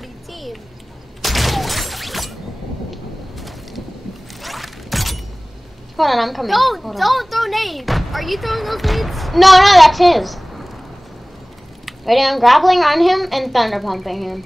buddy team. Hold on, I'm coming. Don't, Hold don't throw nades. Are you throwing those nades? No, no, that's his. Ready, I'm grappling on him and thunder pumping him.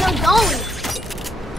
No, don't.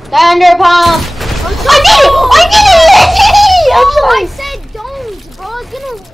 Thunder pump! I so I did it! I did it! I did it! I'm Oh, I sorry.